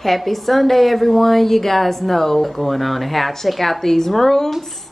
Happy Sunday, everyone. You guys know what's going on and how I check out these rooms.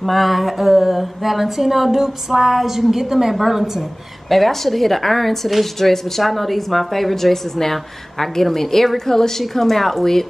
My uh, Valentino dupe slides, you can get them at Burlington. Maybe I should have hit an iron to this dress, but y'all know these my favorite dresses now. I get them in every color she come out with.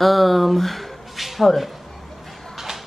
Um, hold up.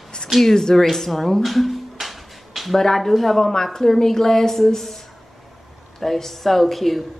Excuse the restroom. but I do have on my Clear Me glasses. They're so cute.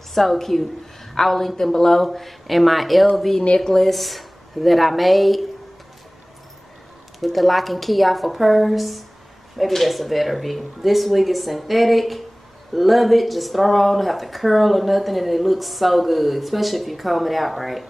So cute. I will link them below. And my LV necklace that I made with the lock and key off a purse. Maybe that's a better view. This wig is synthetic. Love it. Just throw on. Don't have to curl or nothing. And it looks so good. Especially if you comb it out right.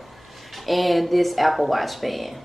And this Apple Watch band.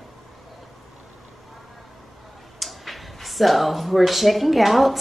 So, we're checking out.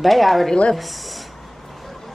Bay already left.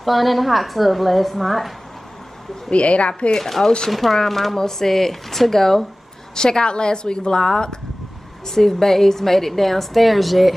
Fun in the hot tub last night. We ate our Ocean Prime, I almost said, to go. Check out last week's vlog. See if Bay's made it downstairs yet.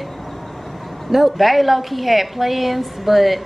Nope, Bay low-key had plans, but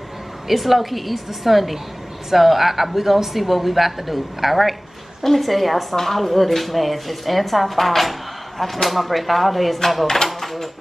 it's low-key Easter Sunday. So I, we gonna see what we about to do, all right? Let me tell y'all something, I love this mask. It's anti-fog. I blow my breath all day, it's not gonna feel good.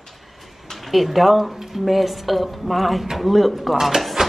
It don't mess up my lip gloss.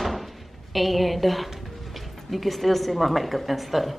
And you can still see my makeup and stuff.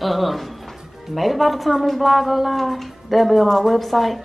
Um, maybe by the time this vlog go live, that'll be on my website.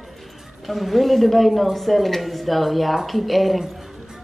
I'm really debating on selling these though. Yeah, I keep adding,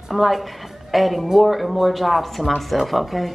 I'm like adding more and more jobs to myself, okay?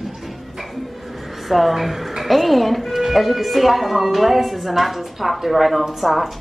So, and as you can see, I have on glasses and I just popped it right on top.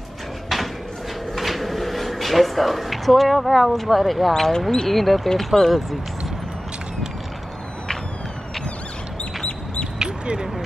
Let's go. 12 hours later, y'all, we end up in Fuzzy's.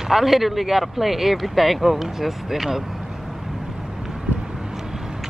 I literally gotta play everything over just in a.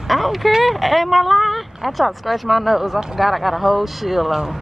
I don't care. Ain't my line. I tried to scratch my nose. I forgot I got a whole shield on.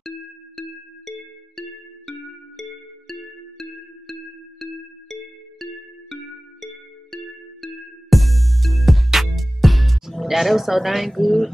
Yeah, that was so dang good.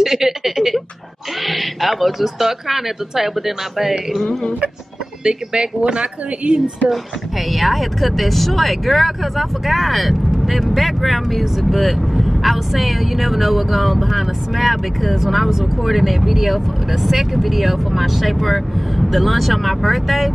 I was just start crying at the table, then I begged. Mm-hmm. Thinking back when I couldn't eat and stuff. Hey, yeah, I had to cut that short, girl, because I forgot that background music. But I was saying, you never know what's going on behind the smile because when I was recording that video, for the second video for my Shaper, the lunch on my birthday,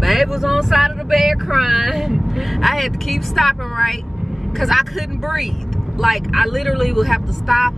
babe was on side of the bed crying. I had to keep stopping right because I couldn't breathe. Like, I literally would have to stop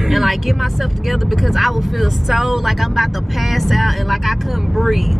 Mm-hmm. and like get myself together because I would feel so like I'm about to pass out and like I couldn't breathe.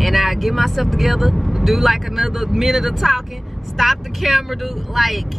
And I get myself together, do like another minute of talking, stop the camera, do like.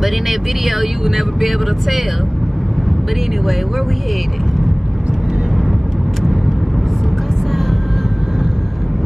But in that video, you would never be able to tell. But anyway, where we headed?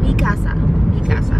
Mikasa. Mikasa.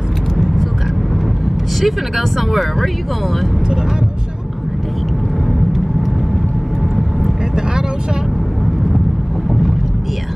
Suka. She finna go somewhere. Where you going? To the auto shop. At the auto shop? Yeah.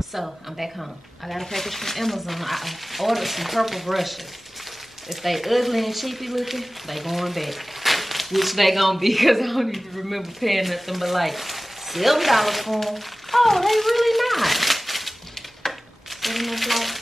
so I'm back home. I got a package from Amazon. I ordered some purple brushes. If they ugly and cheapy looking, they going back. Which they gonna be because I don't even remember paying nothing but like seven dollars for them. Oh, they really not. Seven.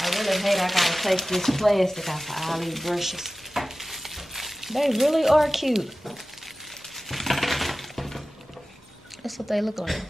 I really hate I gotta take this plastic off of all these brushes. They really are cute. That's what they look like.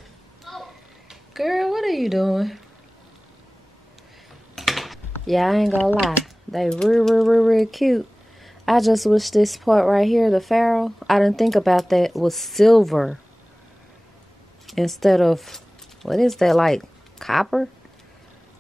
Girl, what are you doing? Yeah, I ain't gonna lie. They real, real, real, real cute. I just wish this part right here, the ferrule, I didn't think about that, was silver. Instead of, what is that, like copper?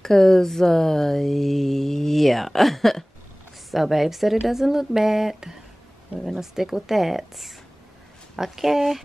Cause, uh, yeah. so, babe said it doesn't look bad. We're gonna stick with that. Okay.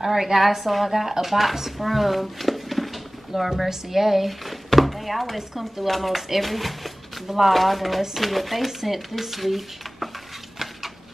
Alright, guys, so I got a box from Laura Mercier. They always come through almost every vlog. And let's see what they sent this week.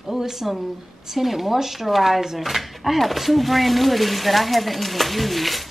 Oh, it's some tinted moisturizer. I have two brand new of these that I haven't even used.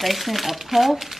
They sent a puff.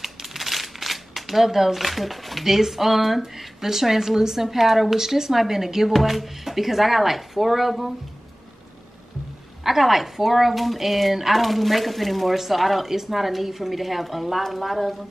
Love those to put this on. The translucent powder, which this might have been a giveaway because I got like four of them. I got like four of them and I don't do makeup anymore. So I don't, it's not a need for me to have a lot, a lot of them.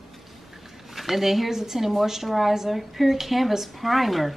And then here's the tinted moisturizer. Pure Canvas Primer.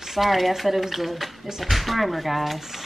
Sorry, I said it was the, it's a primer, guys.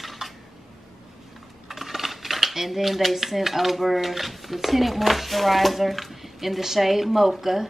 And then they sent over the tinted moisturizer in the shade Mocha.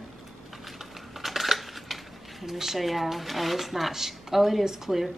Let me show y'all. Oh, it's not. Oh, it is clear.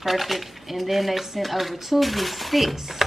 Perfect. And then they sent over two of these sticks.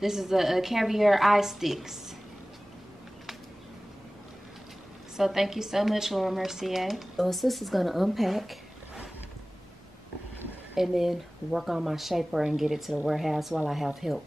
This is the caviar eye sticks. So thank you so much, Laura Mercier. So sis is gonna unpack and then work on my shaper and get it to the warehouse while I have help.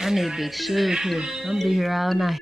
I need big shoes here. I'm gonna be here all night.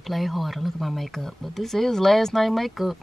Play harder. Look at my makeup. But this is last night makeup.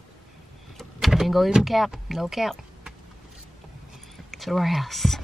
I Ain't gonna even cap. No cap. To our house.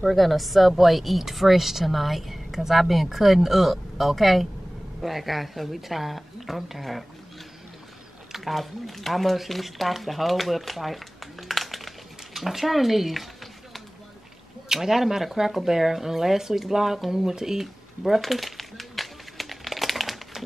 We're gonna Subway eat fresh tonight. Cause I've been cutting up, okay? Like I said, we tired. I'm tired. I almost restocked the whole website. I'm trying these. I got them out of Cracker Barrel on last week's vlog when we went to eat breakfast.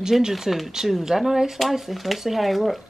Ginger to choose. I know they spicy. Let's see how they work.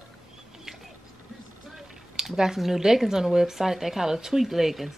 We got some new leggings on the website. They call it Tweet leggings.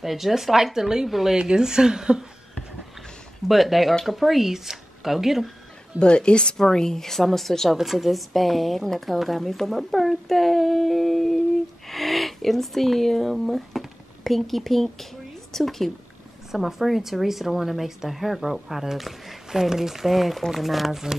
They're just like the Libra leggings. but they are capris. Go get them. But it's spring, so I'm gonna switch over to this bag Nicole got me for my birthday. MCM Pinky Pink. It's too cute. So my friend Teresa, the one that makes the hair growth products, gave me this bag organizer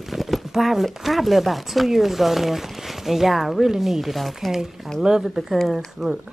probably probably about two years ago now. And y'all really need it, okay? I love it because look.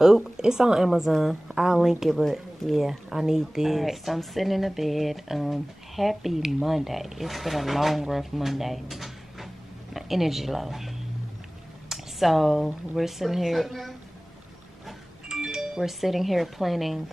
Oh, it's on Amazon. I'll link it, but yeah, I need this. Alright, so I'm sitting in the bed. Um, happy Monday. It's been a long, rough Monday. My energy low. So we're sitting here. We're sitting here planning.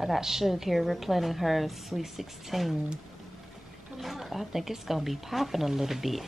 I got Suge here. We're her Sweet 16. I think it's gonna be popping a little bit.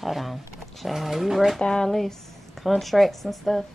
Hold on. Child, you worth all this? Contracts and stuff?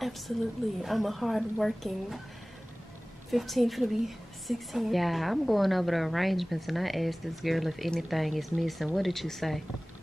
Absolutely. I'm a hard working 15 for to be 16. Yeah, I'm going over the arrangements and I asked this girl if anything is missing. What did you say?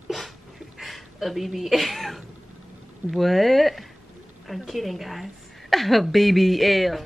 a BBL. What? I'm kidding, guys. BBL.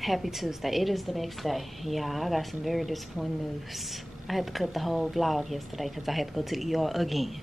Happy Tuesday. It is the next day. Yeah, I got some very disappointing news. I had to cut the whole vlog yesterday because I had to go to the ER again.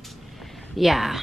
Yeah.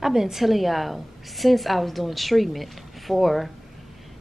I've been telling y'all since I was doing treatment for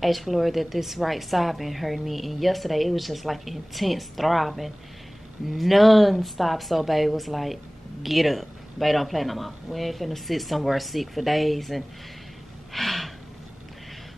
H. pylori that this right side been hurting me. And yesterday it was just like intense throbbing. Non-stop. So baby was like, get up. Baby don't play no more. We ain't finna sit somewhere sick for days. And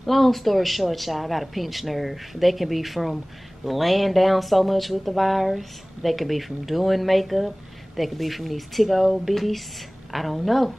long story short, y'all, I got a pinched nerve. They can be from laying down so much with the virus. They could be from doing makeup. They could be from these tiggo bitties. I don't know.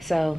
So,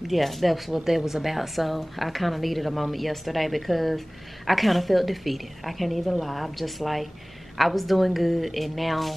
yeah, that's what that was about. So, I kind of needed a moment yesterday because I kind of felt defeated. I can't even lie. I'm just like, I was doing good and now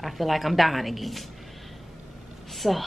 I feel like I'm dying again. So,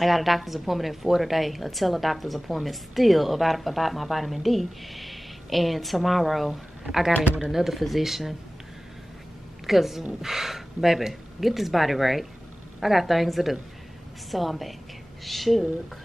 I got a doctor's appointment at 4 today. A tele-doctor's appointment still about, about my vitamin D. And tomorrow, I got in with another physician. Because, baby, get this body right. I got things to do. So I'm back. Shook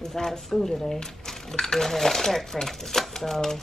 was out of school today. But still has track practice. So,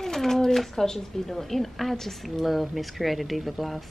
you know, these coaches be doing, know, I just love Miss Creative Diva Gloss.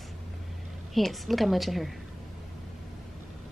Hence, look how much in her.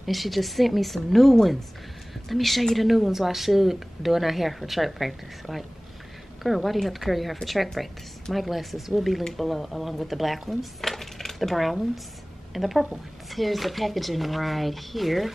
And she just sent me some new ones. Let me show you the new ones while Suge doing her hair for track practice. Like, girl, why do you have to curl your hair for track practice? My glasses will be linked below along with the black ones, the brown ones, and the purple ones. Here's the packaging right here.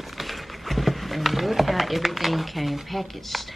And look how everything came packaged.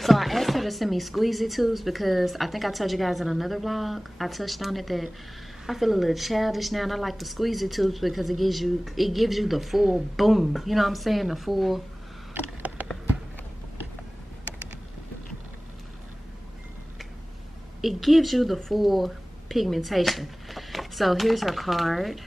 So I asked her to send me squeezy tubes because I think I told you guys in another vlog, I touched on it that I feel a little childish now, and I like the squeezy tubes because it gives you it gives you the full boom. You know what I'm saying? The full. It gives you the full pigmentation. So here's her card.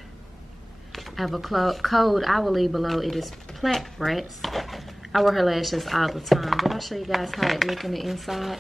I have a code I will leave below. It is Plat Brats. I wear her lashes all the time. But I show you guys how it looks in the inside?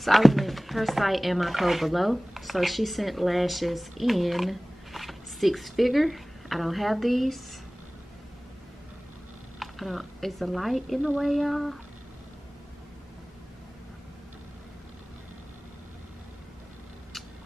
So I link her site and my code below. So she sent lashes in six figure. I don't have these. I don't, is the light in the way, y'all?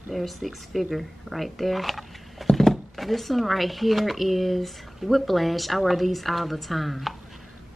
There's six figure right there. This one right here is Whiplash. I wear these all the time.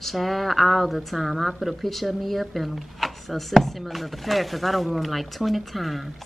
Child, all the time. I put a picture of me up in them. So sis him another pair because I don't wear them like 20 times.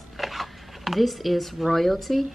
This is Royalty.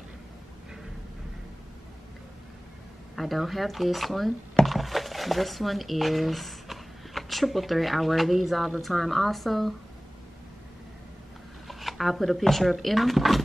I don't have this one. This one is Triple Threat. I wear these all the time also. I'll put a picture up in them.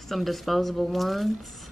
Some disposable ones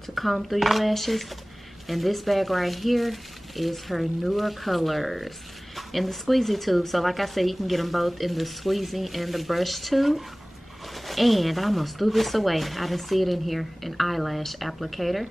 to comb through your lashes. And this bag right here is her newer colors in the squeezy tube. So like I said, you can get them both in the squeezy and the brush tube. And I almost threw this away. I didn't see it in here. An eyelash applicator.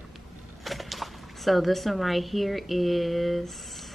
So this one right here is,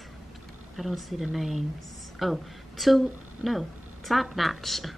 I don't see the names. Oh, two, no, top notch.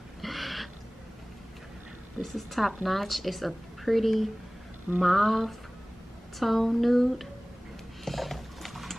This is top notch. It's a pretty mauve tone nude.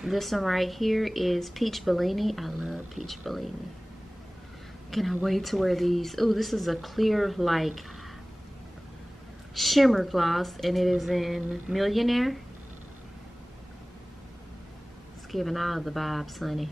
This one right here is Peach Bellini. I love Peach Bellini. Can I wait to wear these? Oh, this is a clear like shimmer gloss and it is in Millionaire. It's giving all the vibes, honey.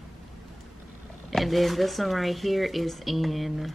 And then this one right here is in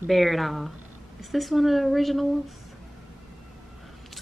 Bare It All. Is this one of the originals?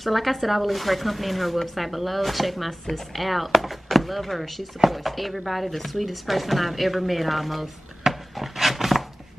So like I said, I will leave her company and her website below. Check my sis out. I love her. She supports everybody. The sweetest person I've ever met almost.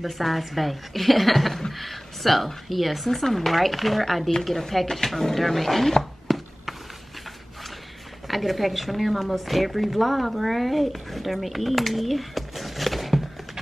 Besides Bay. so, yeah, since I'm right here, I did get a package from Derma E. I get a package from them almost every vlog, right? Derma E.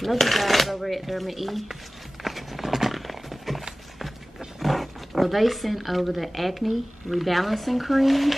Love you guys over at Derma E. They sent over the Acne Rebalancing Cream.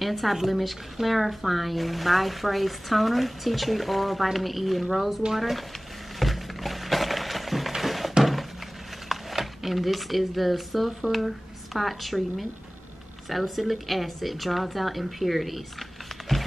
Anti-blemish clarifying bi-phase toner, tea tree oil, vitamin E, and rose water. And this is the sulfur spot treatment. Salicylic acid draws out impurities.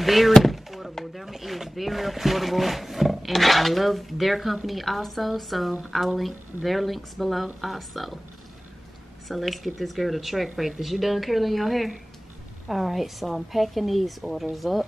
Very affordable. Derma is very affordable and I love their company also so I will link their links below also. So let's get this girl to track break this. You done curling your hair? All right so I'm packing these orders up.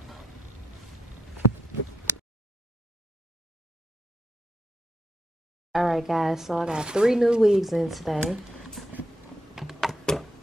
All right guys so I got three new wigs in today.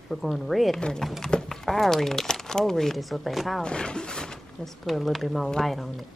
We're going red honey. Fire red. Whole red is what they call it let's put a little bit more light on it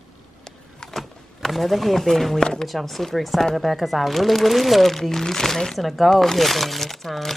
another headband wig, which I'm super excited about because I really, really love these. And they sent a gold headband this time.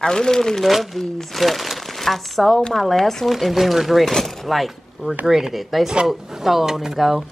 I really, really love these, but I sold my last one and then regretted it. Like, regretted it. They sold throw on and go.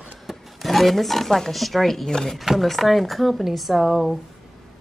And then this is like a straight unit from the same company, so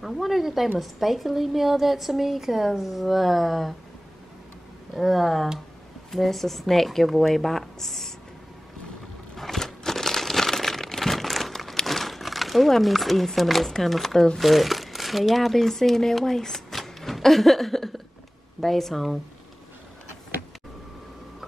I wonder if they mistakenly mailed that to me because, uh, uh, there's a snack giveaway box. Oh, I miss eating some of this kind of stuff, but have y'all been seeing that waste? Bay's home.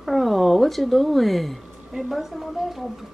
Girl, what you doing? They busting my back open.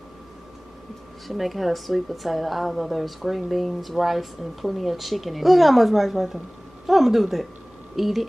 Should make her a sweet potato, although there's green beans, rice, and plenty of chicken in Look how much rice right there. What I'm gonna do with that? Eat it.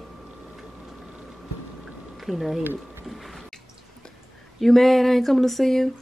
Peanut head. You mad I ain't coming to see you?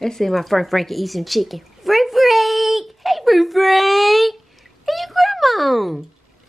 Let's see my friend Frankie eat some chicken. Frank Frank! Hey Frank Frank! Hey your grandma!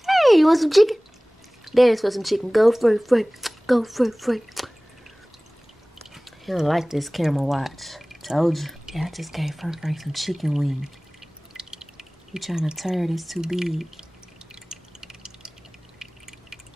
Hey, you want some chicken? Daddy's for some chicken. Go Frank Frank. Go Frank Frank. He don't like this camera watch. Told you. Yeah, I just gave Frank Frank some chicken wing. He trying to turn it. It's too big.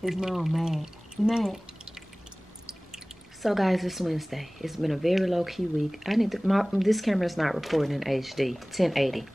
His mom mad. Mad? So guys, it's Wednesday. It's been a very low-key week. I need to, my this camera is not recording in HD 1080.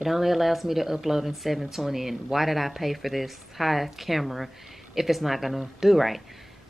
It only allows me to upload in 720 and why did I pay for this high camera if it's not gonna do right?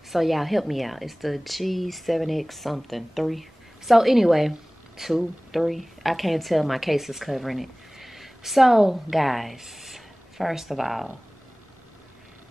So y'all help me out. It's the G7X something 3. So anyway, 2, 3. I can't tell my case is covering it. So guys, first of all,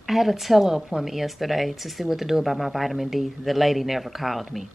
I had a tele appointment yesterday to see what to do about my vitamin D. The lady never called me.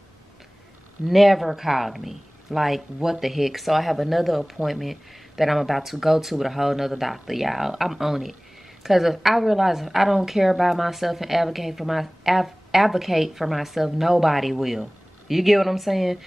Never called me. Like, what the heck? So I have another appointment that I'm about to go to with a whole nother doctor, y'all. I'm on it. Because if I realize if I don't care about myself and advocate for my av advocate for myself, nobody will. You get what I'm saying?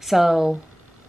So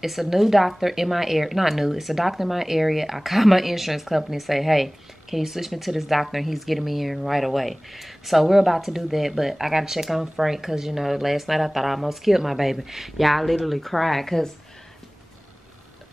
it's a new doctor in my area. Not new. It's a doctor in my area. I call my insurance company and say, hey, can you switch me to this doctor? He's getting me in right away. So we're about to do that. But I got to check on Frank because, you know, last night I thought I almost killed my baby. Yeah, I literally cried because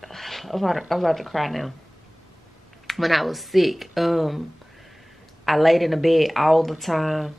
I'm I'm about to cry now. When I was sick, um, I laid in the bed all the time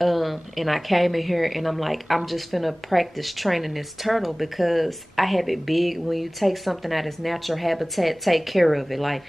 um, and I came in here and I'm like, I'm just finna practice training this turtle because I have it big. When you take something out of its natural habitat, take care of it. Like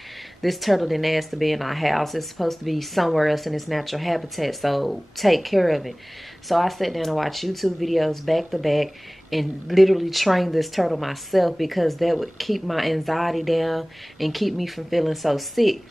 this turtle didn't ask to be in our house. It's supposed to be somewhere else in its natural habitat. So take care of it. So I sat down and watched YouTube videos back to back and literally train this turtle myself because that would keep my anxiety down and keep me from feeling so sick.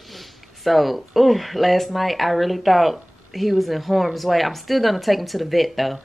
So, ooh, last night I really thought he was in harm's way. I'm still gonna take him to the vet though.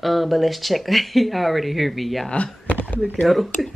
Um, but let's check. he already heard me, y'all. Look at him.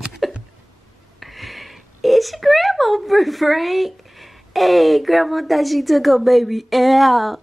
it's your grandma, Frank. Hey, grandma thought she took her baby out.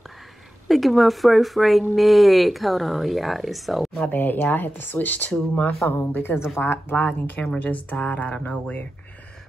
Look at my fur Frank neck. Hold on, y'all. It's so my bad, y'all. I had to switch to my phone because the vlogging camera just died out of nowhere.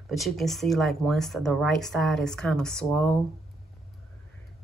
But you can see like once the right side is kind of swole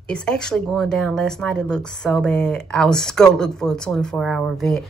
it's actually going down. Last night it looked so bad. I was to look for a 24-hour vet.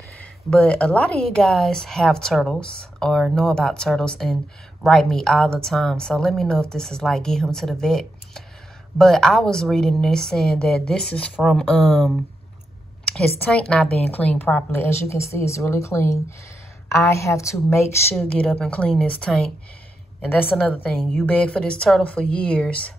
But a lot of you guys have turtles or know about turtles and write me all the time. So let me know if this is like get him to the vet. But I was reading this saying that this is from um his tank not being cleaned properly. As you can see, it's really clean. I have to make sure get up and clean this tank. And that's another thing. You beg for this turtle for years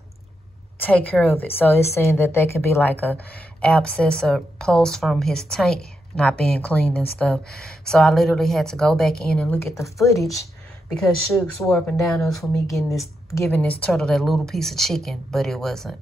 take care of it. So it's saying that there could be like a abscess or pulse from his tank not being cleaned and stuff. So I literally had to go back in and look at the footage because Suge swore up and down it was for me getting this, giving this turtle that little piece of chicken, but it wasn't.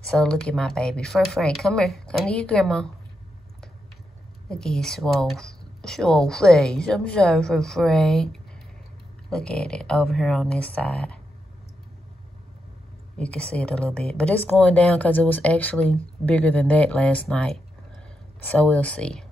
So look at my baby. Frank, Frank, come here. Come to your grandma. Look at his swole, swole face. I'm sorry for Frank. Look at it over here on this side. You can see it a little bit. But it's going down because it was actually bigger than that last night. So we'll see.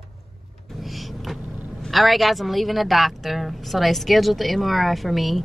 All right, guys, I'm leaving the doctor. So they scheduled the MRI for me.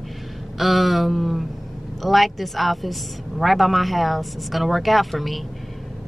Um, like this office right by my house. It's to work out for me.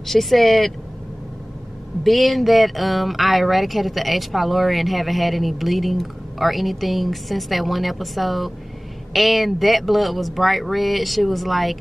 She said, being that um, I eradicated the H. pylori and haven't had any bleeding or anything since that one episode, and that blood was bright red, she was like,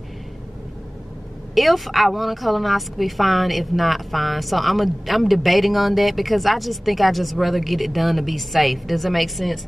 if I want a colonoscopy, fine. If not, fine. So I'm a, I'm debating on that because I just think I just rather get it done to be safe. Does that make sense?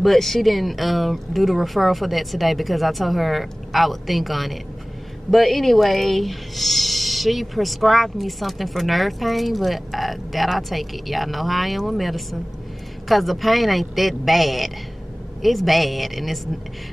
But she didn't um, do the referral for that today because I told her I would think on it. But anyway, she prescribed me something for nerve pain, but I, that I take it. Y'all know how I am with medicine. Because the pain ain't that bad. It's bad. And it's...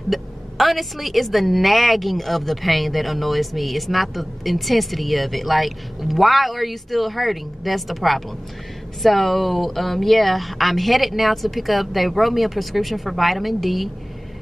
The, honestly it's the nagging of the pain that annoys me. It's not the intensity of it. Like why are you still hurting? That's the problem. So um, yeah i'm headed now to pick up they wrote me a prescription for vitamin d.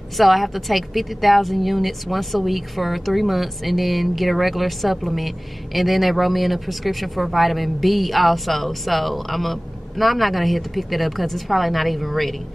So i have to take 50,000 units once a week for three months and then get a regular supplement. And then they wrote me in a prescription for vitamin b also. So i'm a no i'm not gonna hit to pick that up because it's probably not even ready.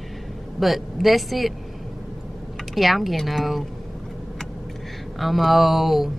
But that's it yeah, I'm getting old. I'm old.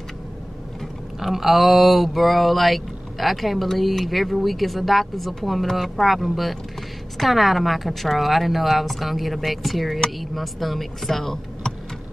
I'm old, bro. Like, I can't believe every week is a doctor's appointment or a problem, but it's kind of out of my control. I didn't know I was going to get a bacteria eat my stomach, so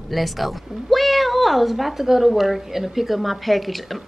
let's go. Well, I was about to go to work and to pick up my package. Um,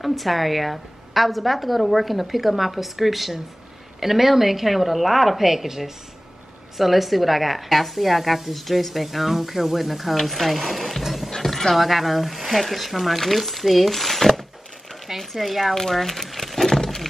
I'm tired, y'all. I was about to go to work and to pick up my prescriptions And the mailman came with a lot of packages. So let's see what I got. I see I got this dress back. I don't care what Nicole say. So I got a package from my good sis. Can't tell y'all where.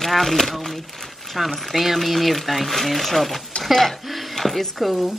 Y'all be on me. Trying to spam me and everything. in trouble. it's cool.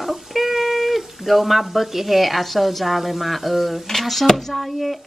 Okay. Go my bucket hat. I showed y'all in my uh I showed y'all yet?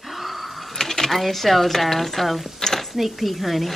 I showed y'all, so sneak peek, honey.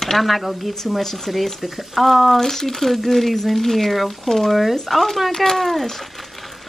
But I'm not gonna get too much into this because oh, she put goodies in here, of course. Oh my gosh.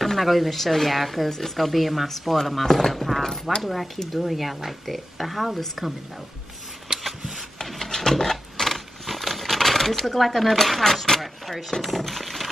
I'm not gonna even show y'all because it's gonna be in my spoiler my stuff pile. Why do I keep doing y'all like that? The haul is coming though. This look like another Poshmark purchase.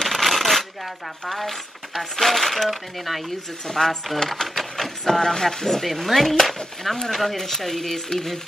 Guys I buy, I sell stuff and then I use it to buy stuff, so I don't have to spend money. And I'm gonna go ahead and show you this even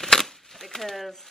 because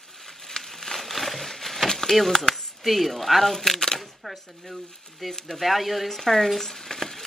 it was a steal. I don't think this person knew this the value of this purse,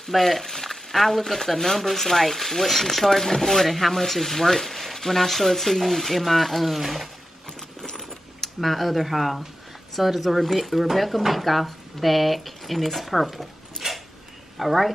but I look up the numbers like what she charged me for it and how much it's worth when I show it to you in my um my other haul. So it is a Rebe Rebecca Minkoff bag and it's purple. All right.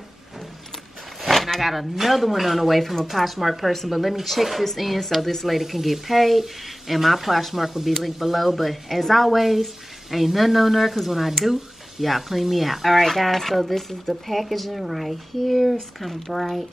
And I got another one on the way from a Poshmark person, but let me check this in so this lady can get paid. And my Poshmark will be linked below. But as always, ain't nothing on there because when I do, y'all clean me out. All right, guys. So this is the packaging right here. It's kind of bright.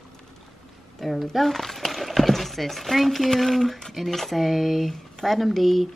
There we go. It just says thank you. And it's a Platinum D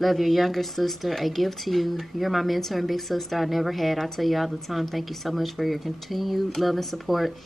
Love your younger sister. A gift to you. You're my mentor and big sister I never had. I tell you all the time, thank you so much for your continued love and support.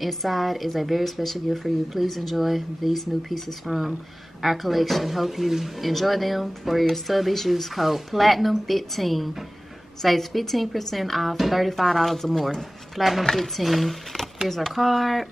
Inside is a very special gift for you. Please enjoy these new pieces from our collection. Hope you enjoy them. For your subbies, use code PLATINUM15. Saves 15% off, $35 or more. Platinum 15. Here's our card.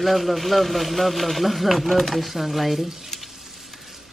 Love, love, love, love, love, love, love, love, love this young lady.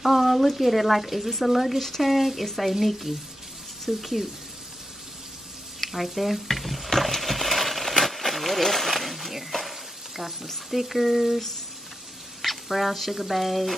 Oh, look at it. Like, is this a luggage tag? It's a Nikki. Too cute. Right there. And what else is in here? Got some stickers. Brown sugar bag.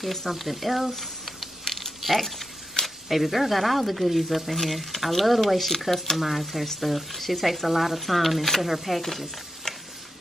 Here's something else. X. Baby girl got all the goodies up in here. I love the way she customized her stuff. She takes a lot of time into her packages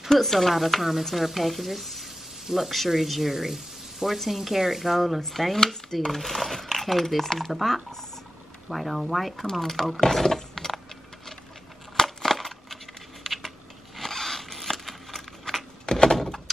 puts a lot of time into her packages. Luxury jewelry. 14 karat gold and stainless steel. Okay, this is the box. White on white. Come on, focus.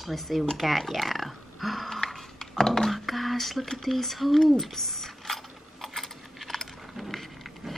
Let's see what we got, y'all. Oh my gosh, look at these hoops.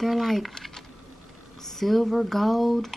They're like silver gold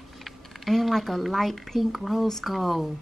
and like a light pink rose gold.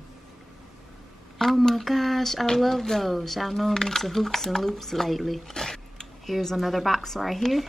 Oh my gosh, I love those. Y'all know I'm into hoops and loops lately. Here's another box right here.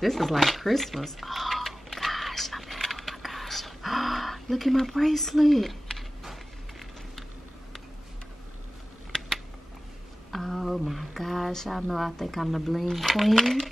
This is like Christmas. Oh gosh, I mean, oh my gosh. Look at my bracelet. Oh my gosh, I know I think I'm the bling queen.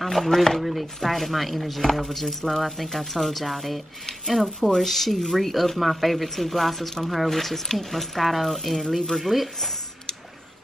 I'm really, really excited. My energy level just low. I think I told y'all that. And of course, she re-upped my favorite two glosses from her, which is Pink Moscato and Libra Glitz.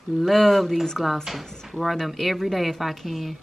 Love these glosses. Wear them every day if I can.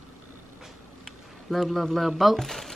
Love, love, love both.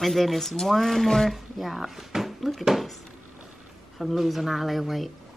And then it's one more. Y'all, look at this. I'm losing all that weight.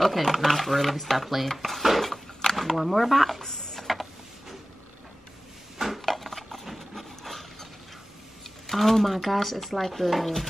okay, not for real. Let me stop playing one more box. Oh my gosh, it's like the,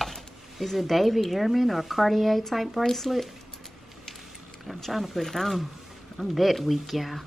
is it David Yurman or Cartier type bracelet? I'm trying to put it on. I'm that weak, y'all.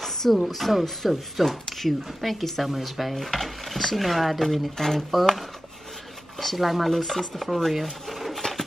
So, so, so, so cute. Thank you so much, babe. She know I'd do anything for She like my little sister for real.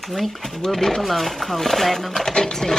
Link will be below. Code Platinum 15.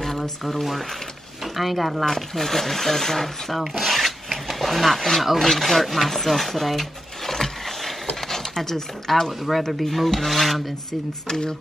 Now let's go to work. I ain't got a lot of papers and stuff so I'm not gonna overexert myself today. I just, I would rather be moving around than sitting still.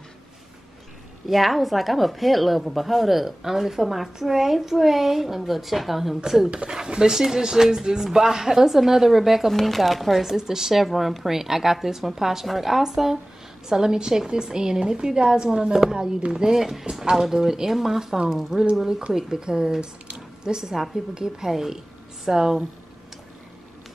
Yeah, I was like, I'm a pet lover, but hold up. Only for my Frey Frey. Let me go check on him too. But she just used this box. It's another Rebecca Minkoff purse. It's the chevron print. I got this from Poshmark also. So let me check this in. And if you guys want to know how you do that, I will do it in my phone really, really quick because this is how people get paid. So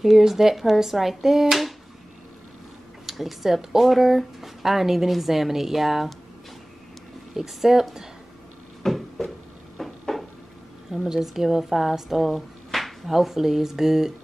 here's that purse right there. Accept order. I didn't even examine it, y'all. Accept. I'm gonna just give her five star. Hopefully it's good.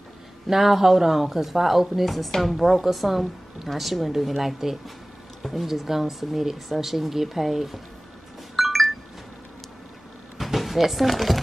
Now hold on, cause if I open this and something broke or something, nah, she wouldn't do me like that. Let me just go and submit it so she can get paid. That's simple.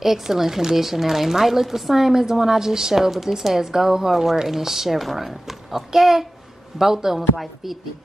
Excellent condition. Now they might look the same as the one I just showed, but this has gold hardware and it's chevron. Okay? Both of them was like 50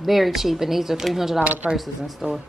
Very cheap, and these are $300 purses in store.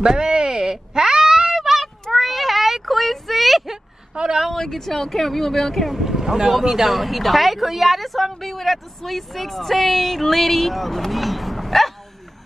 Baby! Hey, my friend! Hey, Quincy! Hold on, I want to get you on camera. You want to be on camera? No, he don't. He don't. Hey, cool. Y'all just want to be with at the Sweet 16, Liddy. Mama,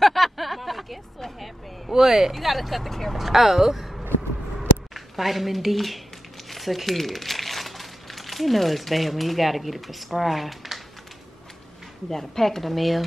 guess what happened? What? You gotta cut the camera. Oh. Vitamin D secured. You know it's bad when you gotta get it prescribed. You got a pack of the mail.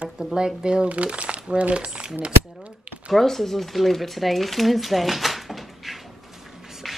Like the black velvets, relics, and etc. Groceries was delivered today. It's Wednesday.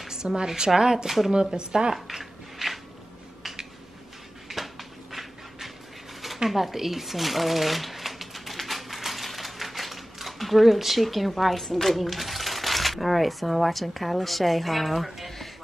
Somebody tried to put them up in stock. I'm about to eat some uh grilled chicken, rice, and beans. All right, so I'm watching Kyla Shea Hall,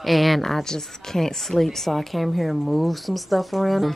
and I just can't sleep, so I came here and moved some stuff around.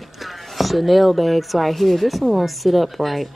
Chanel bags right here. This one won't sit up right.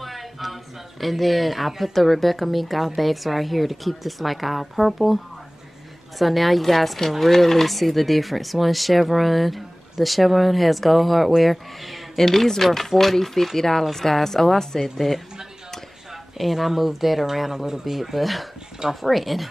And then I put the Rebecca Minkoff bags right here to keep this like all purple. So now you guys can really see the difference. One chevron. The chevron has gold hardware. And these were $40, $50, guys. Oh, I said that. And I moved that around a little bit, but my friend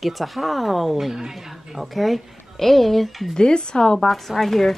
gets a hauling. Okay? And this whole box right here,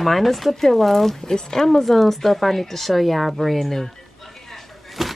minus the pillow, it's Amazon stuff I need to show y'all brand new.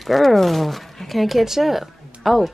Girl, I can't catch up. Oh,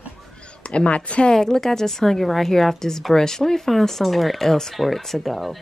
and my tag, look, I just hung it right here off this brush. Let me find somewhere else for it to go.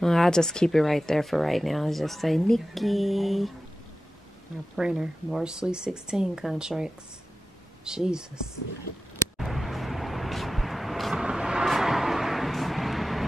Uh, I'll just keep it right there for right now. I'll just say Nikki. My printer. More Sweet 16 contracts. Jesus.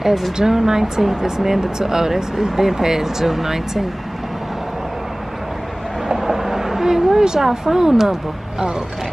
As of June 19th, it's mandatory. Oh, that's, it's been past June 19th. Hey, where's y'all phone number? Oh, okay.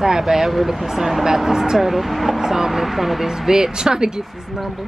Sorry, babe. I'm really concerned about this turtle. So I'm in front of this vet trying to get his number.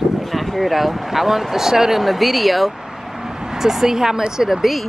They're not here though. I wanted to show them the video to see how much it'll be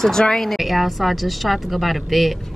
to drain it. Y'all, so I just tried to go by the vet.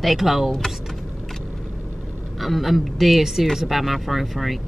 They closed. I'm, I'm dead serious about my friend Frank.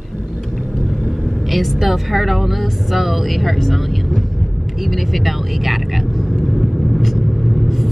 And stuff hurt on us, so it hurts on him. Even if it don't, it gotta go.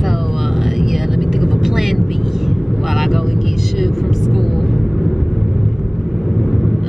So, uh, yeah, let me think of a plan B while I go and get Suge from school.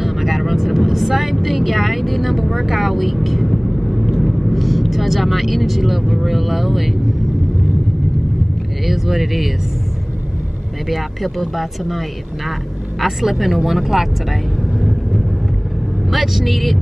Um, I gotta run to the post. Same thing, y'all. I ain't did number work all week. Told y'all my energy level real low, and it is what it is. Maybe I'll pipple by tonight. If not, I slept in at 1 o'clock today. Much needed.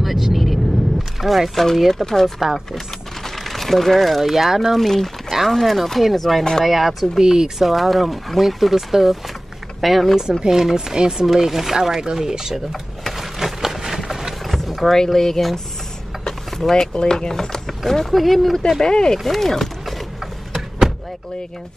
Much needed. Alright, so we at the post office. But girl, y'all know me. I don't have no panties right now. They all too big. So I done went through the stuff. Found me some panties and some leggings. Alright, go ahead, sugar. Some gray leggings. Black leggings. Girl, quit hitting me with that bag. Damn. Black leggings.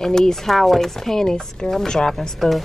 And these high-waist panties. Girl, I'm dropping stuff.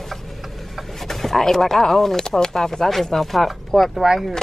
I act like I own this post office. I just don't park parked right here.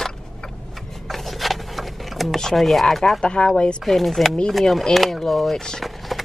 I'm gonna show you. I got the high-waist panties in medium and large.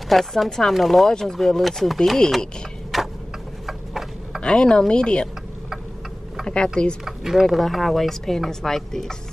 Cause sometimes the large ones be a little too big. I ain't no medium. I got these regular high-waist panties like this.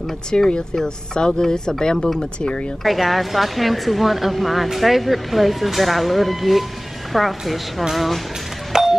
The material feels so good. It's a bamboo material. Alright guys, so I came to one of my favorite places that I love to get crawfish from.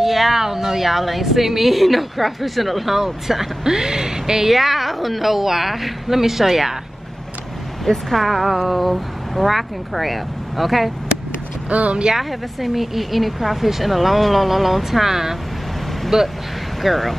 Y'all know y'all ain't seen me no crawfish in a long time. And y'all know why. Let me show y'all. It's called rocking crab, okay? Um, y'all haven't seen me eat any crawfish in a long, long, long, long time. But, girl,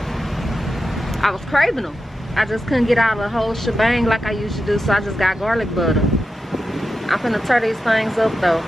I was craving them. I just couldn't get out of the whole shebang like I usually do, so I just got garlic butter. I'm finna tear these things up though.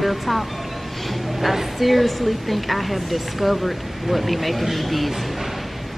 Real talk. I seriously think I have discovered what be making me dizzy.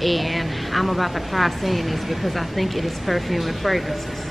And I'm about to cry saying this because I think it is perfume and fragrances.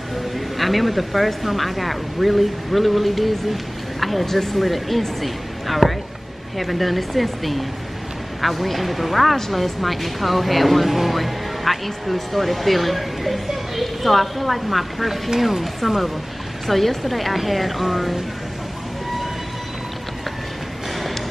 I remember the first time I got really, really, really dizzy, I had just lit an incense, all right? Haven't done it since then. I went in the garage last night, Nicole had one going. I instantly started feeling. So I feel like my perfume, some of them. So yesterday I had on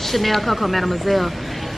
Chanel Coco Mademoiselle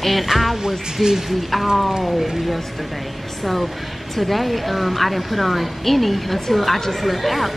and I was dizzy all yesterday. So today um, I didn't put on any until I just left out.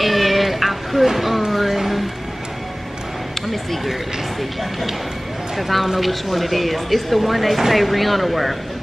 And I put on, let me see here, let me see. Because I don't know which one it is. It's the one they say Rihanna wear.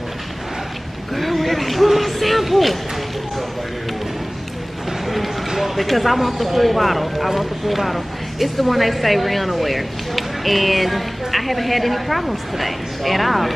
Girl, where did I put my sample? because I want the full bottle. I want the full bottle. It's the one they say Rihanna wear. And I haven't had any problems today at all.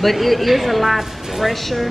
But it is a lot fresher,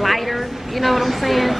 lighter, you know what I'm saying?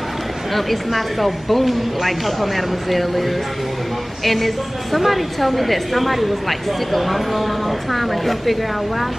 Um, it's not so boom like Coco Mademoiselle is. And it's, somebody told me that somebody was like sick a long, long, long time and couldn't figure out why.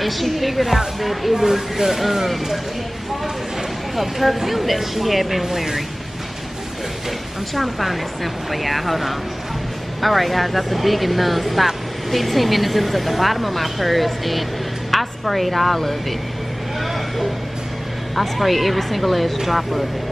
And she figured out that it was the um, her perfume that she had been wearing. I'm trying to find this sample for y'all. Hold on. All right, guys, that's after digging non-stop, 15 minutes, it was at the bottom of my purse, and I sprayed all of it. I sprayed every single last drop of it.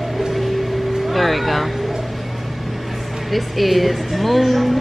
There we go. This is Moon,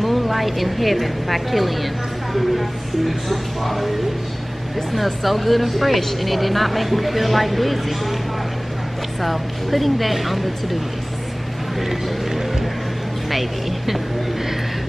Moonlight in Heaven by Kilian. This smells so good and fresh, and it did not make me feel like dizzy. So, putting that on the to-do list. Maybe.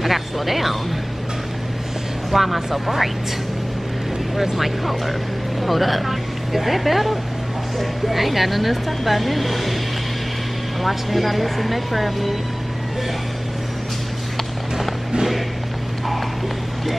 I gotta slow down. Why am I so bright? Where's my color? Hold up. Is that better? I ain't got nothing to talk about now. I'm watching everybody else in their crab leg.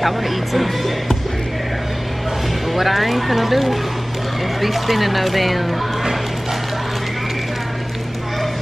I wanna eat too. But what I ain't gonna do is be spending no damn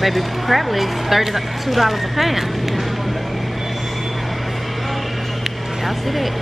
maybe crab legs, $32 a pound. Y'all see that?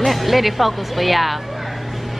Let, let it focus for y'all.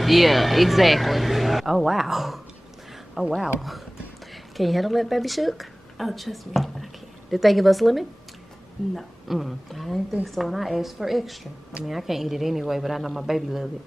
Yeah, exactly. Oh, wow. Oh, wow. Can you handle that, baby shook? Oh, trust me, I can. Did they give us lemon? No. Mm, I didn't think so, and I asked for extra. I mean, I can't eat it anyway, but I know my baby love it.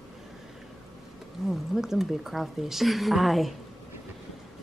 Mm, look at them big crawfish. I,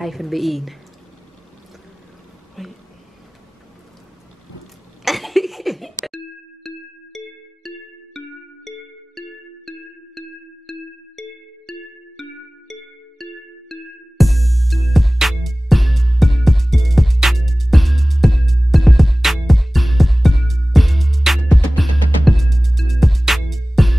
I finna be eating. Wait.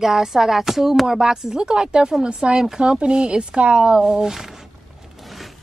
right, guys. So I got two more boxes. Look like they're from the same company. It's called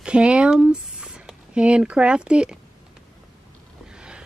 Cams Handcrafted.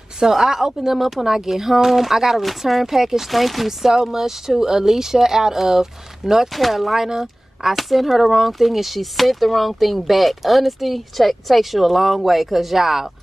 So I open them up when I get home. I got a return package. Thank you so much to Alicia out of North Carolina. I sent her the wrong thing and she sent the wrong thing back. Honesty takes you a long way because y'all,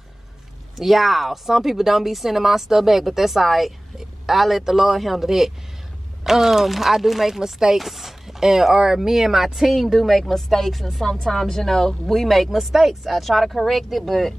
y'all, some people don't be sending my stuff back, but that's all right. I let the Lord handle that um i do make mistakes and or me and my team do make mistakes and sometimes you know we make mistakes. I try to correct it but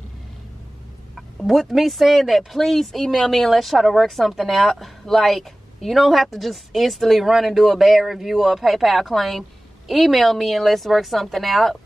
with me saying that please email me and let's try to work something out. Like you don't have to just instantly run and do a bad review or a paypal claim. Email me and let's work something out.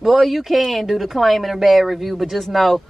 Well you can do the claim and a bad review but just know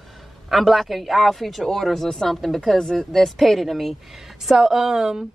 i'm blocking all future orders or something because that's petty to me. So um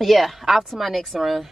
yeah, off to my next run.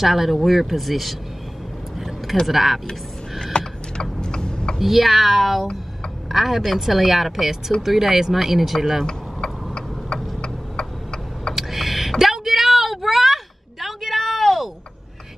Y'all at a weird position because of the obvious. Y'all, I have been telling y'all the past two, three days my energy low. Don't get old, bruh. Don't get old.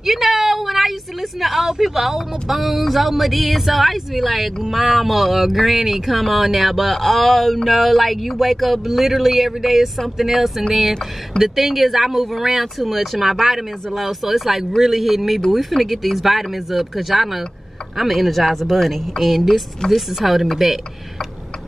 You know, when I used to listen to old people, oh my bones, oh my this, so I used to be like, mama or granny, come on now. But oh no, like you wake up literally every day is something else. And then the thing is I move around too much and my vitamins are low. So it's like really hitting me. But we finna get these vitamins up because y'all know I'm an energizer bunny. And this this is holding me back.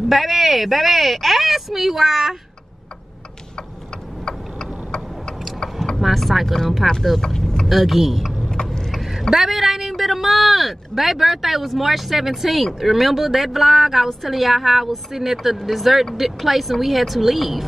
Baby, baby, ask me why. My cycle done popped up again. Baby, it ain't even been a month. Baby birthday was March 17th. Remember that vlog? I was telling y'all how I was sitting at the dessert place and we had to leave.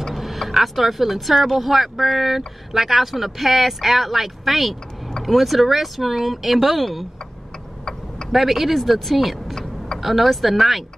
I started feeling terrible heartburn, like I was gonna pass out, like faint. Went to the restroom and boom. Baby, it is the 10th. Oh no, it's the 9th.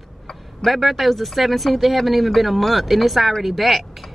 Baby birthday was the 17th. It haven't even been a month and it's already back.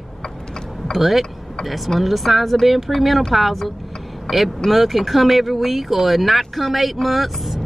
But that's one of the signs of being premenopausal it mug can come every week or not come eight months.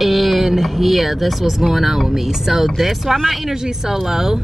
And yeah that's what's going on with me. So that's why my energy's so low.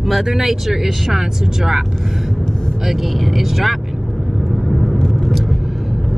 Mother nature is trying to drop again. It's dropping.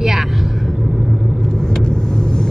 Yeah.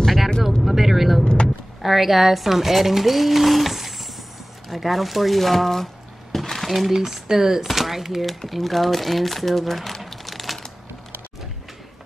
I gotta go. My battery low. All right guys so i'm adding these. I got them for you all. And these studs right here in gold and silver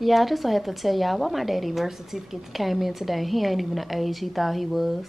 yeah, I just have to tell y'all why my daddy birth certificate came in today. He ain't even the age he thought he was.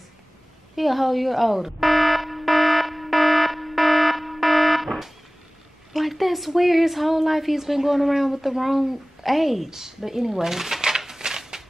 He a whole year older. Like that's weird. His whole life he's been going around with the wrong age. But anyway,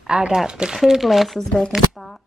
I got the clear glasses back in stock.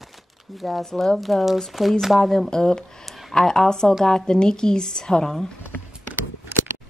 You guys love those. Please buy them up. I also got the Nikki's. Hold on.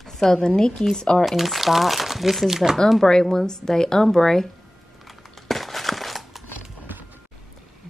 So the Nikki's are in stock. This is the ombre ones. They ombre.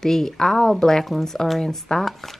The all black ones are in stock.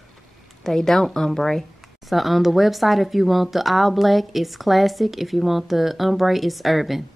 They don't ombre. So on the website, if you want the all black, it's classic. If you want the ombre, it's urban.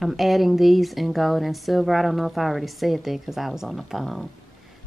I'm adding these in gold and silver. I don't know if I already said that because I was on the phone.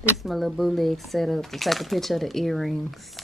This is my little bootleg setup to take a picture of the earrings.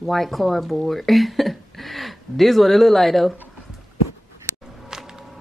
White cardboard. this is what it look like though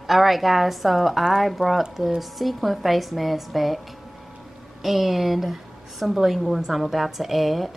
all right guys so i brought the sequin face mask back and some bling ones i'm about to add.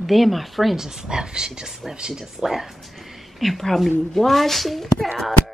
Then my friend just left. She just left. She just left and brought me washing powder.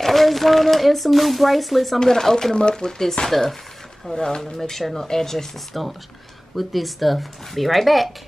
Arizona and some new bracelets. I'm gonna open them up with this stuff. Hold on let me make sure no addresses don't with this stuff. Be right back.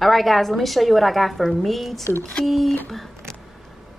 All right guys let me show you what i got for me to keep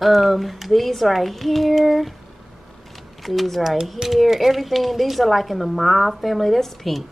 um these right here. These right here. Everything these are like in the mauve family. That's pink.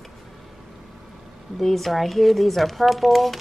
These right here these are purple.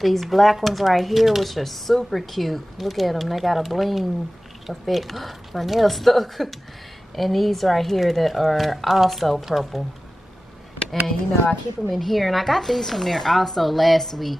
These black ones right here which are super cute. Look at them they got a bling effect. My nail stuck. And these right here that are also purple. And you know I keep them in here. And I got these from there also last week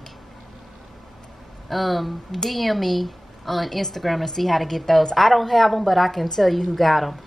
um DM me on Instagram and see how to get those. I don't have them but I can tell you who got them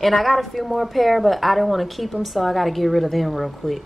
and I got a few more pair but I didn't want to keep them so I got to get rid of them real quick.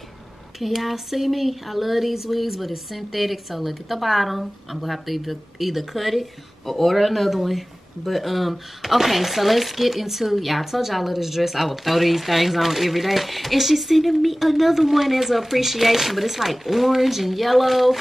Can y'all see me? I love these wigs but it's synthetic so look at the bottom. I'm gonna have to either either cut it or order another one. But um okay so let's get into yeah i told y'all I love this dress. I will throw these things on every day. And she's sending me another one as an appreciation but it's like orange and yellow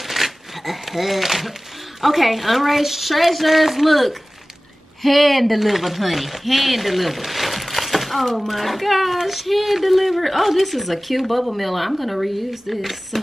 okay unraised treasures look hand delivered honey hand delivered oh my gosh hand delivered oh this is a cute bubble miller i'm gonna reuse this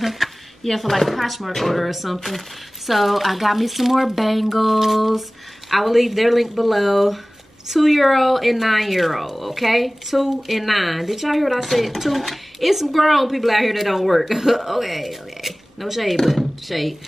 yeah for like a poshmark order or something so i got me some more bangles I will leave their link below. Two euro and nine euro, okay? Two and nine. Did y'all hear what I said? Two. It's some grown people out here that don't work. okay, okay. No shade, but shade.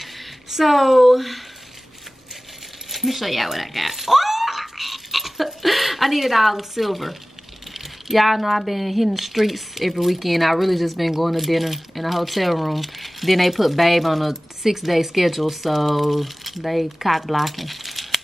So, let me show y'all what I got. Oh! I needed all silver. Y'all know I've been hitting the streets every weekend. I really just been going to dinner in a hotel room. Then they put Babe on a six-day schedule, so they caught blocking.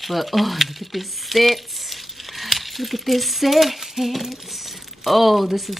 But oh, look at this set. Look at this set. Oh, this is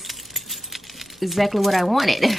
exactly what I wanted.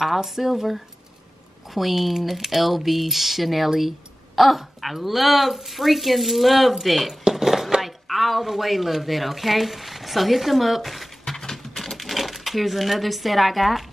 All silver. Queen LV Chanel. Oh, I love, freaking love that. Like all the way love that, okay? So hit them up. Here's another set I got.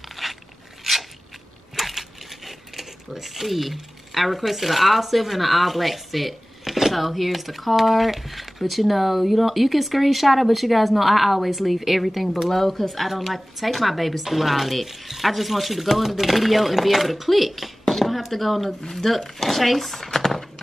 Let's see. I requested an all silver and an all black set. So here's the card. But you know, you don't you can screenshot it, but you guys know I always leave everything below because I don't like to take my babies through all that. I just want you to go into the video and be able to click. You don't have to go on the duck chase.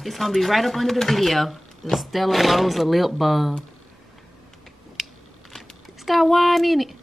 It's gonna be right up under the video. The Stella Rosa lip balm. It's got wine in it.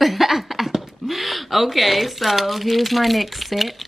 okay, so here's my next set.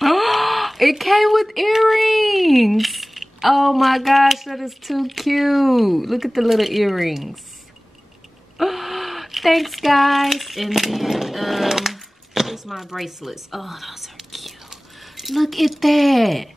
it came with earrings. Oh my gosh, that is too cute. Look at the little earrings. Thanks, guys. And then, um, here's my bracelets. Oh, those are cute. Look at that.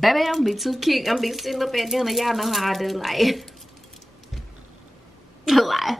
Baby, I'm be too cute. I'm be sitting up at dinner. Y'all know how I do, like, a lot.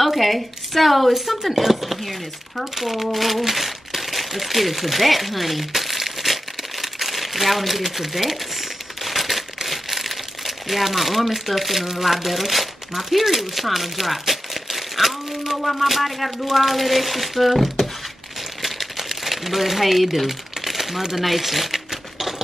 Okay, so it's something else in here and it's purple. Let's get into that, honey. Y'all want to get into that? Yeah, my arm and stuff feeling a lot better. My period was trying to drop. I don't know why my body got to do all that extra stuff. But hey, it do. Mother Nature.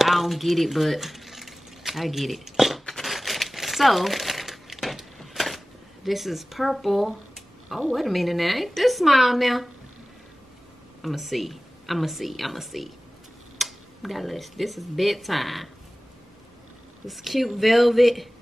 I don't get it, but I get it. So, this is purple. Oh, wait a minute now. Ain't this small now? I'ma see. I'ma see. I'ma see. Dallas, this is bedtime. This cute velvet.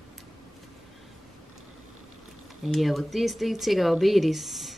And yeah, with these these tickle bitties,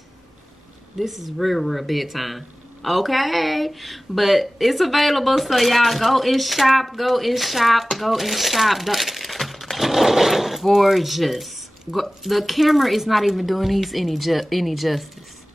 this is real, real bedtime. Okay, but it's available, so y'all go and shop, go and shop, go and shop. The gorgeous. Go the camera is not even doing these any ju any justice.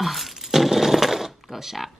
Oh, go shop.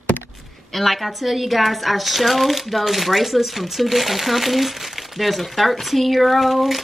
And like I tell you guys, I show those bracelets from two different companies. There's a 13 year old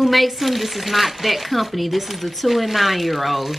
who makes them. This is not that company. This is the two and nine year old.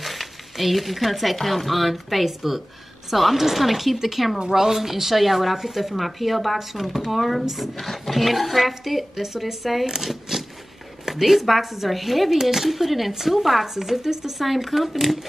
And you can contact them on Facebook. So I'm just gonna keep the camera rolling and show y'all what I picked up from my P.O. box from Corms. Handcrafted, that's what it say. These boxes are heavy and she put it in two boxes. If this is the same company,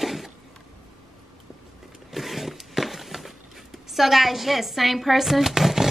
So guys, yes, same person,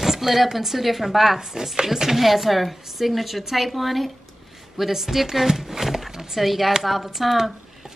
split up in two different boxes. This one has her signature tape on it with a sticker. I tell you guys all the time,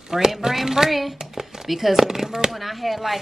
brand, brand, brand. Because remember when I had like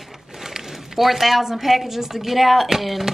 4,000 packages to get out and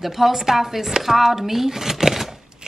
the post office called me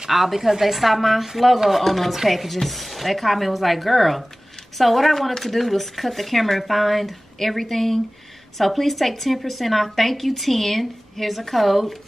all because they saw my logo on those packages. They called me and was like, girl. So what I wanted to do was cut the camera and find everything so please take 10% off. Thank you, 10. Here's a code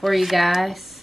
for you guys.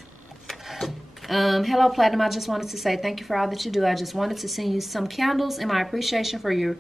Um, hello, Platinum. I just wanted to say thank you for all that you do. I just wanted to send you some candles in my appreciation for your,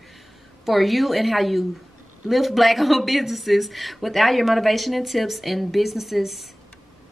for you and how you lift black-owned businesses without your motivation and tips and businesses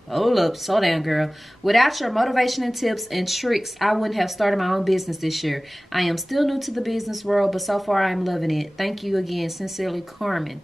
Hold up, slow down, girl. Without your motivation and tips and tricks, I wouldn't have started my own business this year. I am still new to the business world, but so far I'm loving it. Thank you again. Sincerely, Carmen.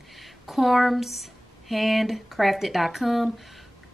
Cormshandcrafted.com.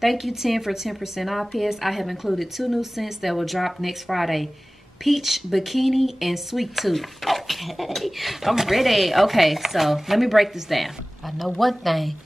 Thank you, 10 for 10% off. P.S. I have included two new scents that will drop next Friday. Peach Bikini and Sweet Tooth. Okay, I'm ready. Okay, so let me break this down. I know one thing.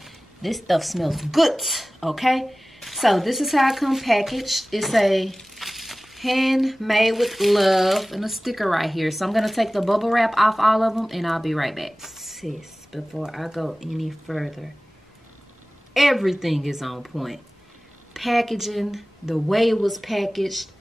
This stuff smells good, okay? So this is how it comes packaged. It's a handmade with love and a sticker right here. So I'm going to take the bubble wrap off all of them and I'll be right back. Sis before I go any further. Everything is on point. Packaging, the way it was packaged,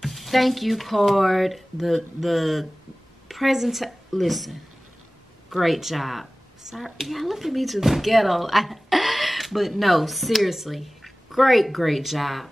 thank you card, the the present. Listen, great job. Sorry, yeah, look at me just ghetto. but no, seriously, great, great job.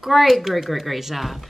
Great, great, great, great job.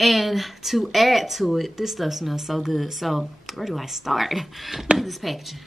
And to add to it, this stuff smells so good. So where do I start? Look at this packaging.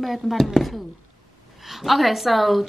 Bath and Body Works who? Okay, so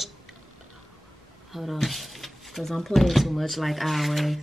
hold on, cause I'm playing too much like always.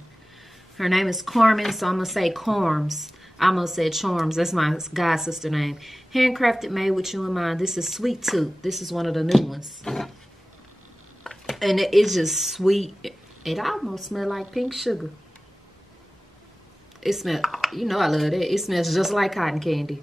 Her name is Carmen, so I'm gonna say Corms. I almost said Charms. That's my god sister name. Handcrafted, made with you in mind. This is Sweet Tooth. This is one of the new ones, and it's just sweet. It almost smells like pink sugar. It smells, you know, I love it. It smells just like cotton candy.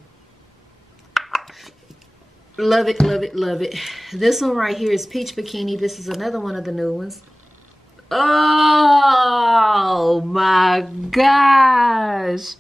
Love it, love it, love it. This one right here is Peach Bikini. This is another one of the new ones. Oh my gosh.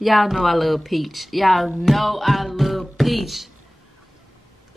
Y'all know I love peach. Y'all know I love peach.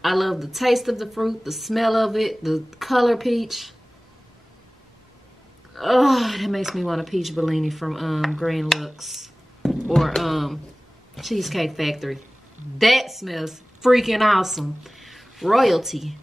I love the taste of the fruit, the smell of it, the color peach. Oh, that makes me want a peach Bellini from um, Grand Lux or um, Cheesecake Factory. That smells freaking awesome. Royalty.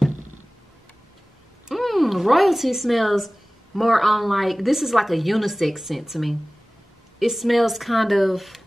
Mmm, royalty smells more on like, this is like a unisex scent to me. It smells kind of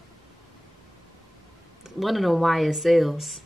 one of the YSLs.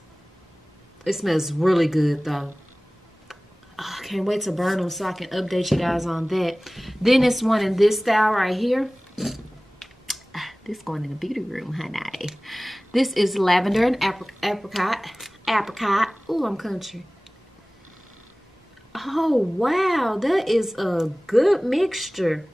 It smells really good though. Oh, I can't wait to burn them so I can update you guys on that. Then it's one in this style right here. Ah, this going in the beauty room, honey. This is lavender and apricot. Apricot. Oh, I'm country. Oh, wow. That is a good mixture.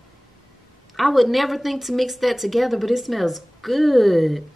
I would never think to mix that together, but it smells good.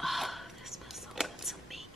Oh, that smells so good to me.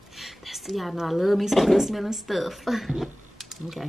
That's y'all know I love me some good smelling stuff. okay.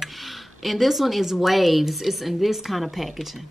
And this one is Waves. It's in this kind of packaging.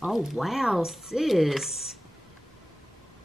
Oh, wow, sis.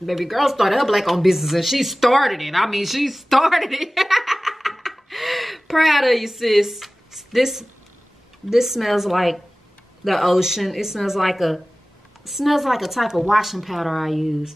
Baby girl started her black on business and she started it. I mean, she started it. Proud of you, sis. This this smells like the ocean. It smells like a smells like a type of washing powder I use.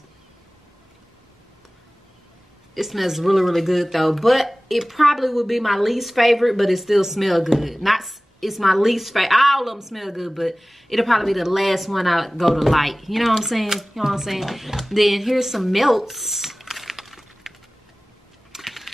It smells really, really good though. But it probably would be my least favorite, but it still smell good. Not it's my least favorite. All of them smell good, but it'll probably be the last one I go to like. You know what I'm saying? You know what I'm saying? Then here's some melts.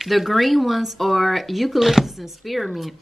The green ones are eucalyptus and spearmint.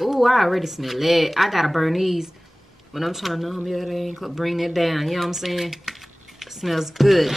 Oh, I already smell that. I gotta burn these when I'm trying to numb it and bring it down. You know what I'm saying? It smells good.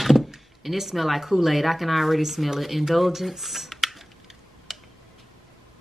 And it smells like Kool-Aid. I can already smell it. Indulgence.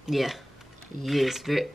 Yeah. Yes, very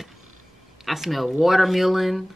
I smell watermelon.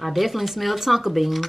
I definitely smell tonka bean.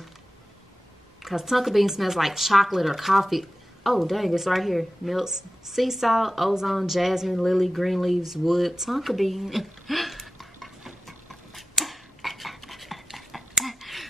Because tonka bean smells like chocolate or coffee. Oh, dang, it's right here. Melts, sea salt, ozone, jasmine, lily, green leaves, wood, tonka bean.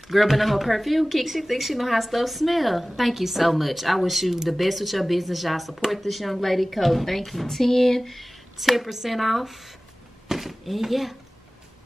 Girl been her perfume kick. She thinks she know how stuff smell. Thank you so much. I wish you the best with your business. Y'all support this young lady code. Thank you 10. 10% off. And yeah,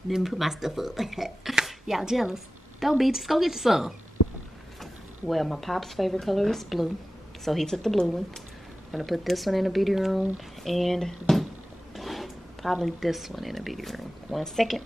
let me put my stuff up. Y'all jealous? Don't be, just go get you some. Well, my pop's favorite color is blue. So he took the blue one. I'm gonna put this one in the beauty room and probably this one in the beauty room. One second.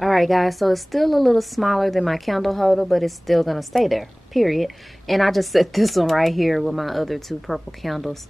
All right, guys, so it's still a little smaller than my candle holder, but it's still gonna stay there, period. And I just set this one right here with my other two purple candles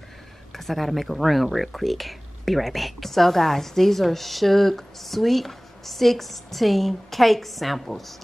because I gotta make a run real quick. Be right back. So guys, these are Shug Sweet 16 cake samples.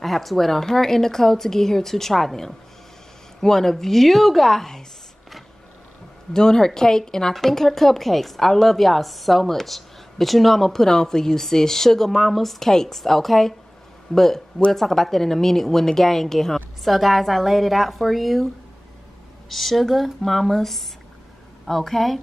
I have to wait on her in the code to get here to try them. One of you guys doing her cake and I think her cupcakes. I love y'all so much. But you know I'm going to put on for you, sis. Sugar Mama's cakes, okay? But we'll talk about that in a minute when the gang get home. So guys, I laid it out for you. Sugar Mamas, okay?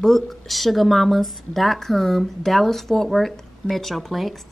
booksugarmamas.com, Dallas Fort Worth Metroplex.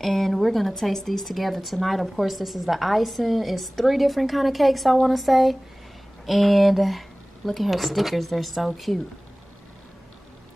And we're going to taste these together tonight. Of course, this is the icing. It's three different kind of cakes, I want to say. And look at her stickers. They're so cute.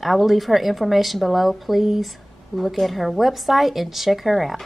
I will leave her information below. Please look at her website and check her out.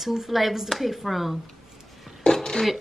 Two flavors to pick from.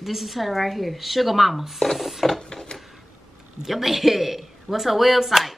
This is her right here. Sugar Mamas. Yummy. What's her website?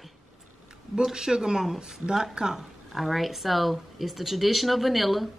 Booksugarmamas.com. All right, so it's the traditional vanilla,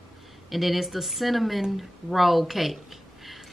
and then it's the cinnamon roll cake.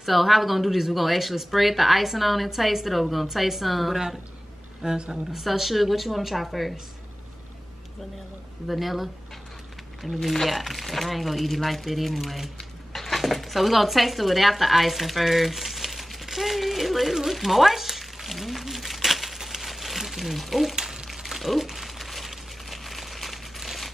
So how we're gonna do this? We're gonna actually spread the icing on and taste it, or we're gonna taste some. Without it. That's how it is. So Sugar, what you wanna try first? Vanilla. Vanilla. Let me give you that. I ain't gonna eat it like that anyway. So we're gonna taste it without the icing first. Okay, it look, it look moist. Oh, oh.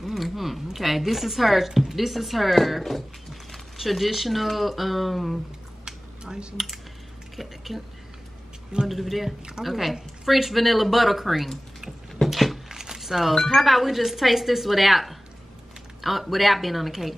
Mm-hmm. Okay, this is her. This is her traditional. Um, Icing. can, can you want to do the video? I'll Okay, French vanilla buttercream. So how about we just taste this without, uh, without being on the cake?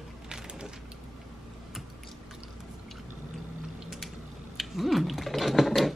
Mmm.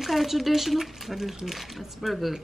Okay, traditional. That is good. That's very good.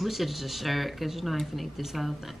We should have just shared because you know I ain't finna eat this whole thing.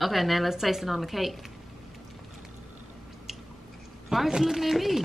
Okay, now let's taste it on the cake. Looking at me?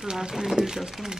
The last one is spoon.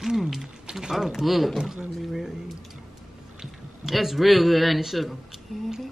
Mmm. Oh, good. It's gonna be real easy. That's real good, ain't it, sugar? Mm-hmm.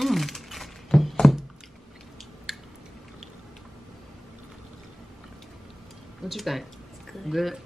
Mmm. What you think? It's good. Good.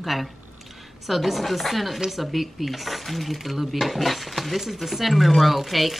Okay. So this is the center. This is a big piece. Let me get the little bitty piece. This is the cinnamon roll cake.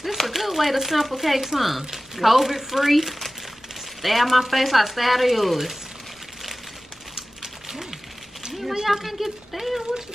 This is a good way to sample cakes, huh? COVID free. Stay out my face, I stay out of yours. Oh, damn, well, y'all can get damn what you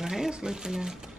My hand's slipping now.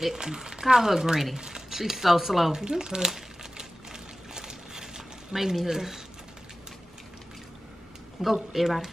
It, call her Granny. She's so slow. Just hush. Make me hush. Go, everybody.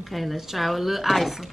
Okay, let's try with a little icing.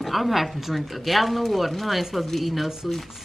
I'm gonna have to drink a gallon of water. No, I ain't supposed to be eating no sweets.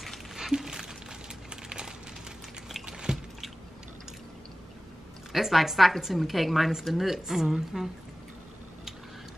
It's like Sakatimi cake minus the nuts. Mm-hmm.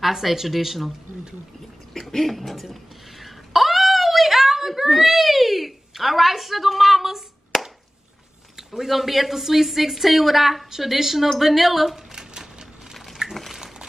I say traditional. Me too. Me too. Oh, we all agree. all right, sugar mamas. We're gonna be at the Sweet 16 with our traditional vanilla.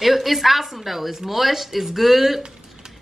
It- it's awesome though. It's moist, it's good,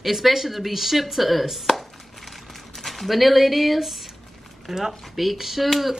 especially to be shipped to us. Vanilla it is. Yep. Big shoot.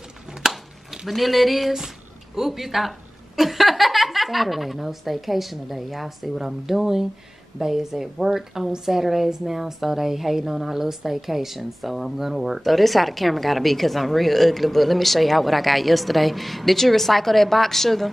Vanilla it is. Oop, you thought. Saturday, no staycation today. Y'all see what I'm doing. Bay is at work on Saturdays now, so they hating on our little staycation. So I'm gonna work. So this how the camera gotta be because I'm real ugly. But let me show y'all what I got yesterday. Did you recycle that box sugar?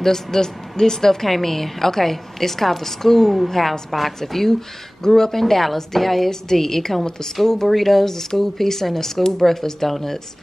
This this this stuff came in. Okay, it's called the schoolhouse box. If you grew up in Dallas, DISD, it come with the school burritos, the school pizza, and the school breakfast donuts.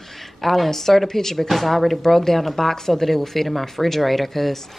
I'll insert a picture because I already broke down the box so that it will fit in my refrigerator. Cause,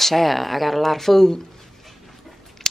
child, I got a lot of food,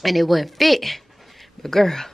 and it wouldn't fit. But girl,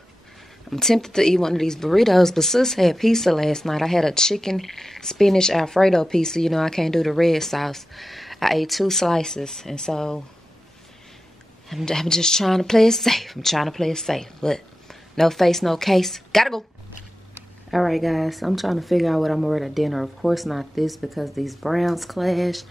I'm tempted to eat one of these burritos. But sis had pizza last night. I had a chicken spinach Alfredo pizza. You know I can't do the red sauce. I ate two slices, and so I'm, I'm just trying to play it safe. I'm trying to play it safe, but no face, no case. Gotta go. All right, guys. I'm trying to figure out what I'm gonna wear to dinner. Of course, not this because these browns clash.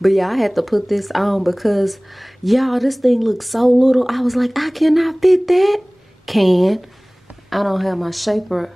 But yeah, I had to put this on because y'all, this thing looks so little. I was like, I cannot fit that. Can I don't have my shaper.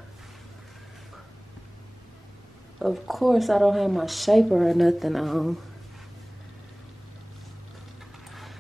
Of course, I don't have my shaper or nothing on.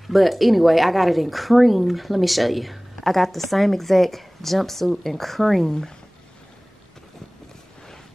But anyway, I got it in cream. Let me show you. I got the same exact jumpsuit in cream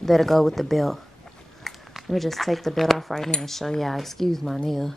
that'll go with the belt. Let me just take the belt off right now and show y'all. Excuse my nail.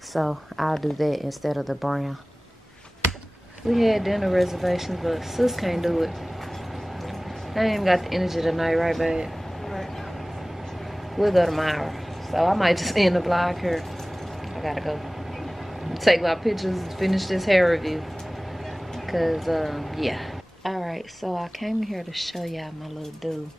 So I'll do that instead of the brown. We had dinner reservations, but sis can't do it. I ain't even got the energy tonight, right, babe? Right. We'll go tomorrow. So I might just end the vlog here. I gotta go. Take my pictures, finish this hair review. Cause um yeah. Alright, so I came here to show y'all my little do.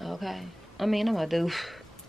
Okay. I mean I'm gonna do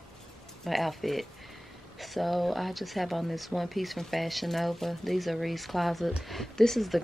my outfit. So I just have on this one piece from Fashion Nova. These are Reese Closet. This is the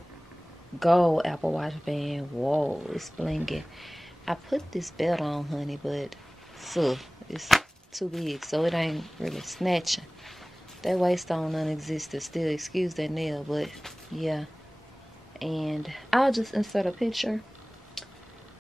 gold Apple Watch band. Whoa, it's blinking. I put this belt on, honey, but so it's too big, so it ain't really snatching. That waist on non-existent still. Excuse that nail, but yeah. And I'll just insert a picture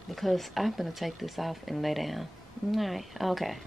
because I'm gonna take this off and lay down. Alright, okay.